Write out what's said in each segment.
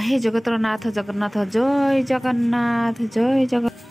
हे ଜଗତର ନାଥ ଜଗନ୍ନାଥ ଜୟ ଜଗନ୍ନାଥ ଜୟ ଜଗନ୍ନାଥ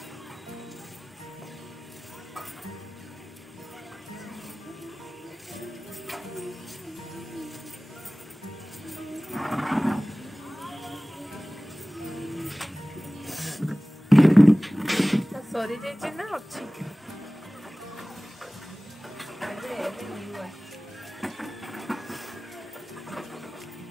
ସରିଯାଇଛି ନା ଅଛି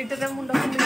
এইটাতে মুন্ডা মুন্ডি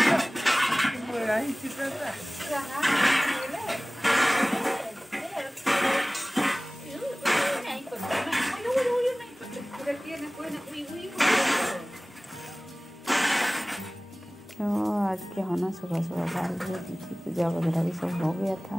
तो आज के होना सुबह सुबह बाल दिए थी पूजा वगैरह भी सब हो गया था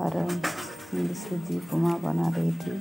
और सूजी उपमा बना रही थी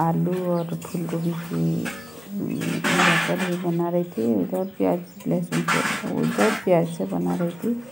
आलू और फूल गोभी की मटर भी बना रही थी, उधर प्याज, लहसुन से उधर प्याज से बना रही थी।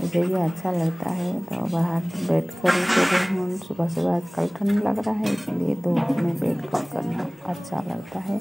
मुझे ये अच्छा लगता है तो बाहर बैठ कर कर रही। हूँ सुबह सुबह आजकल ठंड लग रहा है, इसलिए धूप में बैठ कर करना अच्छा लगता है।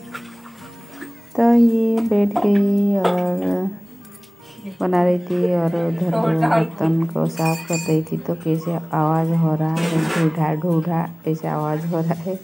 तो ये बैठ गई और बना रही थी और उधर बर्तन को साफ़ कर रही थी तो कैसे आवाज़ हो रहा है ढूढ़ा ढूढ़ा ऐसे आवाज़ हो रहा है।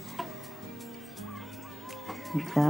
तो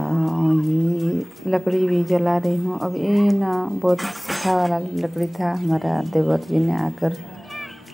ये लकड़ी भी जला रही हूँ। अब ये ना बहुत सूखा वाला लकड़ी था हमारा देवर जी ने आकर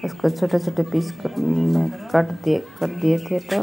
उसको छोटे छोटे पीस कर, में कट दिए कर दिए थे तो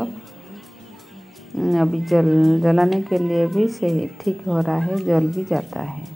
अभी जल जलाने के लिए भी सही ठीक हो रहा है जल भी जाता है।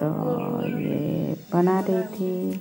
तो ये बना रही थी।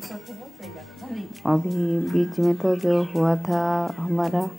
अभी बीच में तो जो हुआ था हमारा,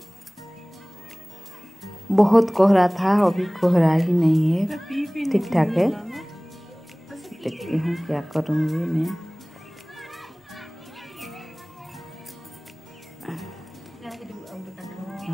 बहुत कोहरा था, अभी कोहरा ही नहीं है। ठीक ठाक है। देखती हूँ क्या करूँगी मैं।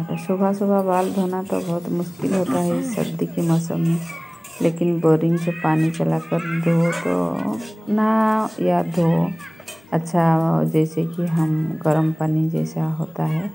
और सुबह सुबह बाल धोना तो बहुत मुश्किल होता है सर्दी के मौसम में। लेकिन बोरिंग से पानी चलाकर धो तो ना, या धो। अच्छा जैसे कि हम गर्म पानी जैसा होता है।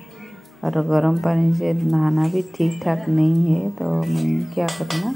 और गर्म पानी से नहाना भी ठीक ठाक नहीं है तो क्या करना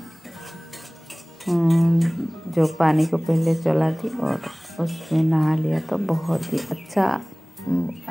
जो पानी को पहले चला दी और उसमें नहा लिया तो बहुत ही अच्छा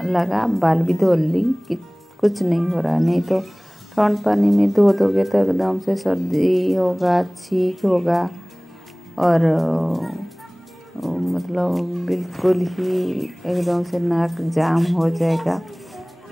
लगा। बाल भी धो ली, कि कुछ नहीं हो रहा, नहीं तो ठंड पानी में धो दोगे तो एकदम से सर्दी होगा छींक होगा और मतलब बिल्कुल ही एकदम से नाक जाम हो जाएगा,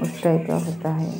उस टाइप का होता है।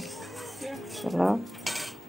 चलो,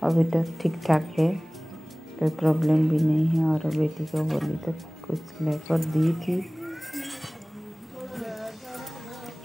अभी तो ठीक ठाक है, कोई प्रॉब्लम भी नहीं है और बेटी को बोली तो कुछ लेकर दी थी।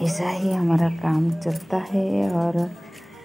ऐसा ही हमारा काम चलता है और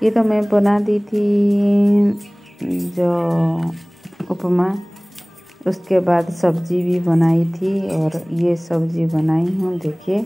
ये तो मैं बना दी थी जो उपमा, उसके बाद सब्ज़ी भी बनाई थी और ये सब्ज़ी बनाई हूँ, देखिए।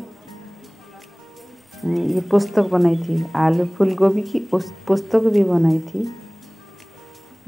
ये पुस्तक बनाई थी, आलू फूल गोभी की उस पुस्तक भी बनाई थी।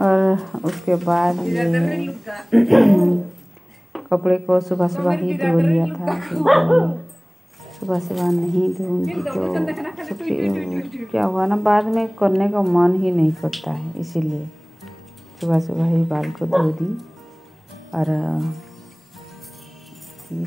और उसके बाद ये कपड़े को सुबह सुबह ही धो लिया था। सुबह सुबह नहीं धोऊँगी तो क्या हुआ ना बाद में करने का मन ही नहीं करता है इसीलिए सुबह सुबह ही बाल को धो दी। और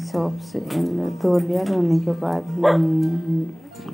सबसे धो लिया धोने के बाद ही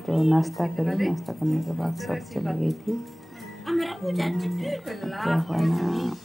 जो नाश्ता करी नाश्ता करने के बाद सब चली गई थी। क्या हुआ ना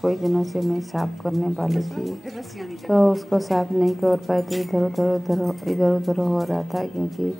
कोई दिनों से मैं साफ़ करने वाली थी। तो उसको साफ़ नहीं कर पाई थी। इधर उधर उधर इधर उधर हो रहा था क्योंकि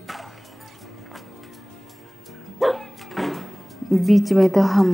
बीच में तो हम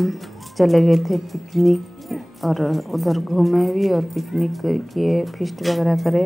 चले गए थे पिकनिक और उधर घूमे भी और पिकनिक किए फिस्ट वगैरह करे।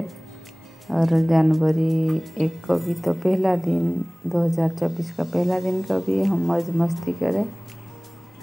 और जनवरी एक को भी तो पहला दिन 2024 का पहला दिन का भी हम मौज मस्ती करें।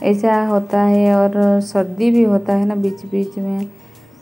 ऐसा होता है और सर्दी भी होता है ना बीच बीच में,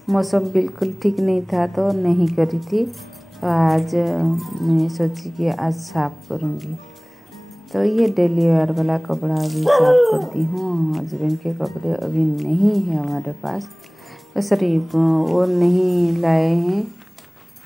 मौसम बिल्कुल ठीक नहीं था तो नहीं करी थी। तो आज मैं सोची कि आज साफ़ करूँगी। तो ये डेली वेयर वाला कपड़ा अभी साफ़ करती हूँ। हस्बैंड के कपड़े अभी नहीं है हमारे पास। तो सॉरी वो नहीं लाए हैं।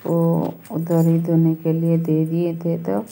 वो उधर ही धोने के लिए दे दिए थे तो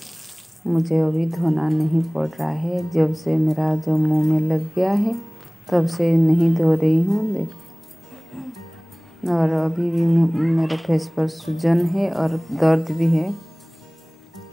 मुझे अभी धोना नहीं पड़ रहा है। जब से मेरा जो मुँह में लग गया है, तब से नहीं धो रही हूँ। देख। और अभी भी मेरे फेस पर सूजन है और दर्द भी है।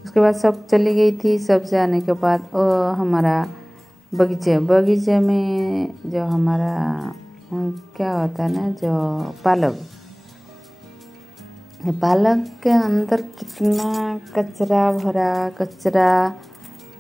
उसके बाद सब चली गई थी सबसे आने के बाद। हमारा बगीचे बगीचे में जो हमारा, क्या होता है ना, जो पालक। पालक के अंदर कितना कचरा भरा कचरा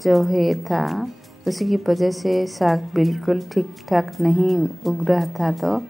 जो है था, उसी की वजह से साग बिल्कुल ठीक ठाक नहीं उग रहा था। तो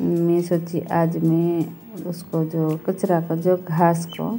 मैं सोची आज मैं उसको जो कचरा का जो घास को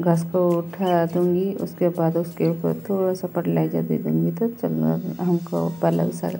घास को उठा दूँगी, उसके बाद उसके ऊपर थोड़ा सा फर्टिलाइज़र दे दूँगी तो चलो हमको पालक साग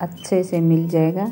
अच्छे से मिल जाएगा।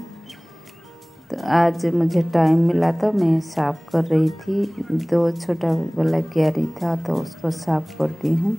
तो आज मुझे टाइम मिला तो मैं साफ़ कर रही थी। दो छोटा वाला क्यारी था तो उसको साफ़ करती हूँ।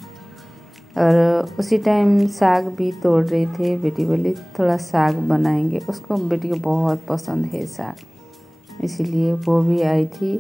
और उसी टाइम साग भी तोड़ रहे थे, बेटी बोली, थोड़ा साग बनाएँगे। उसको बेटी को बहुत पसंद है साग। इसीलिए वो भी आई थी।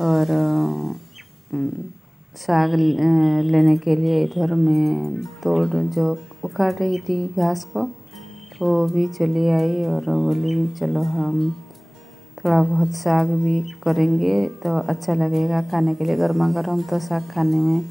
और साग लेने के लिए इधर मैं तोड़ जो उखाड़ रही थी घास को तो वो भी चली आई और बोली चलो हम थोड़ा बहुत साग भी करेंगे तो अच्छा लगेगा खाने के लिए। गर्मा गर्म तो साग खाने में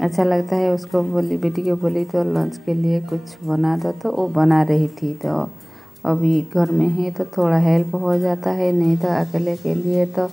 अच्छा लगता है। उसको बोली बेटी को बोली तो लंच के लिए कुछ बना दो। तो वो बना रही थी। तो अभी घर में है तो थोड़ा हेल्प हो जाता है नहीं तो अकेले के लिए तो आ,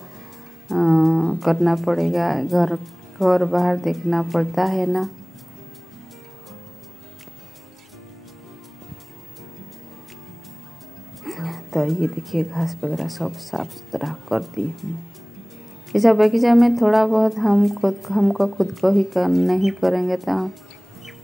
करना पड़ेगा। घर घर बाहर देखना पड़ता है ना। तो ये देखिए, घास वगैरह सब साफ़ सुथरा कर दी हूँ। इस बगीचा में थोड़ा बहुत हम खुद, हमको खुद को ही कर, नहीं करेंगे तो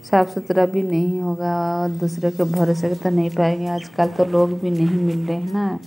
साफ़ सुथरा भी नहीं होगा और दूसरे के भरोसे तो नहीं पाएँगे। आजकल तो लोग भी नहीं मिल रहे हैं ना।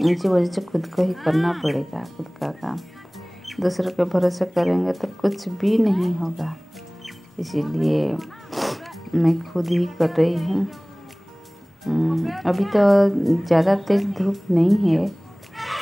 इसी वजह से खुद को ही करना पड़ेगा, खुद का काम। दूसरे के भरोसे करेंगे तो कुछ भी नहीं होगा। इसीलिए मैं खुद ही कर रही हूँ। अभी तो ज़्यादा तेज़ धूप नहीं है।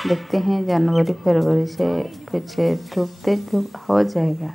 देखते हैं जनवरी, फरवरी से कुछ धूप, तेज धूप हो जाएगा।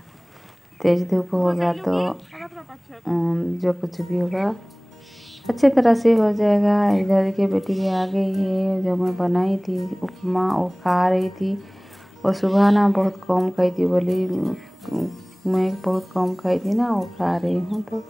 तेज धूप होगा तो जो कुछ भी होगा, अच्छे तरह से हो जाएगा। इधर के बेटी के आ गई है, जो मैं बनाई थी, उपमा वो खा रही थी। वो सुबह ना बहुत कम खाई थी, बोली, मैं बहुत कम खाई थी ना, वो खा रही हूँ। तो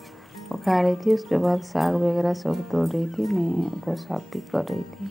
वो खा रही थी, उसके बाद साग वगैरह सब तोड़ रही थी, मैं उधर साफ़ भी कर रही थी।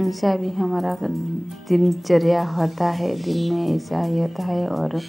ऐसा भी हमारा दिनचर्या होता है, दिन में ऐसा ही होता है और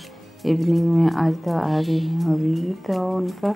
इवनिंग में आज तो आ गई हैं अभी तो उनका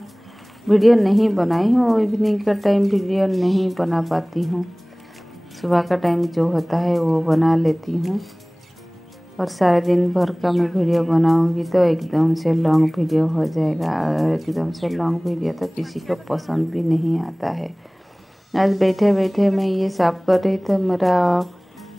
वीडियो नहीं बनाई हूँ इवनिंग का टाइम वीडियो नहीं बना पाती हूँ। सुबह का टाइम जो होता है वो बना लेती हूँ। और सारे दिन भर का मैं वीडियो बनाऊँगी तो एकदम से लॉन्ग वीडियो हो जाएगा। और एकदम से लॉन्ग वीडियो तो किसी को पसंद भी नहीं आता है। आज बैठे बैठे मैं ये साफ़ कर रही तो मेरा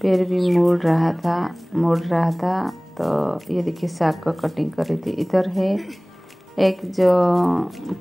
पैर भी मुड़ रहा था, मुड़ रहा था। तो ये देखिए साग का कटिंग कर रही थी। इधर है एक जो,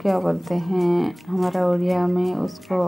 क्या बोलते हैं, हमारा उड़िया में उसको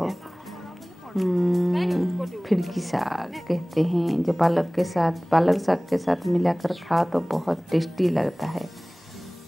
फिरकी साग कहते हैं। जो पालक के साथ, पालक साग के साथ मिलाकर खाओ तो बहुत टेस्टी लगता है।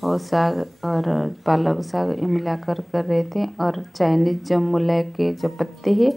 और साग, और पालक साग मिलाकर कर रहे थे और चाइनीज़ जो मुलाई के जो पत्ते हैं,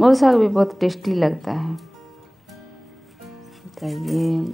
वो साग भी बहुत टेस्टी लगता है। तो ये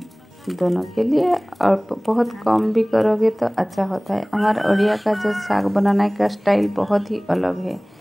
दोनों के लिए और बहुत कम भी करोगे तो अच्छा होता है। हमारा उड़िया का जो साग बनाने का स्टाइल बहुत ही अलग है।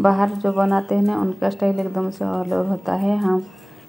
बाहर जो बनाते हैं ना, उनका स्टाइल एकदम से अलग होता है। हम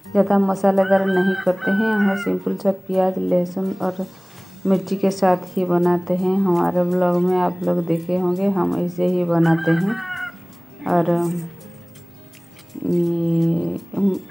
ज़्यादा मसालेदार नहीं करते हैं। हम सिंपल सा प्याज, लहसुन और मिर्ची के साथ ही बनाते हैं। हमारे ब्लॉग में आप लोग देखे होंगे, हम ऐसे ही बनाते हैं। और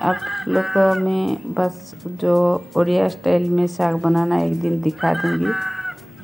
आप लोग में बस जो उड़िया स्टाइल में साग बनाना एक दिन दिखा दूँगी,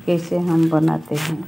कैसे हम बनाते हैं।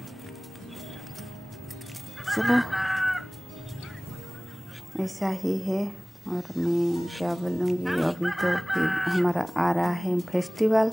चलो। ऐसा ही है और मैं क्या बोलूँगी, अभी तो हमारा आ रहा है फेस्टिवल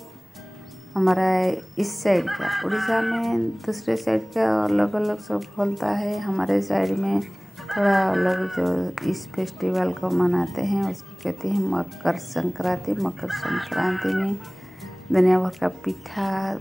हमारा इस साइड का, उड़ीसा में दूसरे साइड का अलग अलग सब होता है। हमारे साइड में थोड़ा अलग जो इस फेस्टिवल को मनाते हैं, उसको कहते हैं मकर संक्रांति। मकर संक्रांति में दुनिया भर का पिठा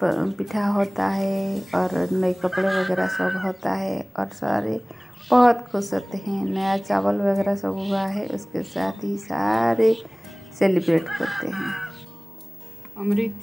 पिठा होता है और नए कपड़े वगैरह सब होता है और सारे बहुत खुश होते हैं। नया चावल वगैरह सब हुआ है उसके साथ ही सारे सेलिब्रेट करते हैं। अमृत?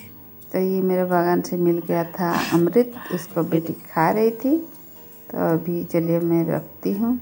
तो ये मेरे बागान से मिल गया था अमृत उसको बेटी खा रही थी। तो अभी चलिए मैं रखती हूँ।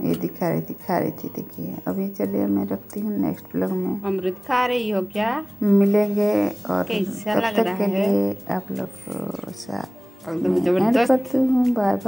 ये दिखा रही थी खा रही थी देखिए। अभी चलिए मैं रखती हूँ नेक्स्ट ब्लॉग में। अमृत खा रही हो क्या? मिलेंगे और तब तक के लिए आप लोग को साथ करती हूँ। Bye bye.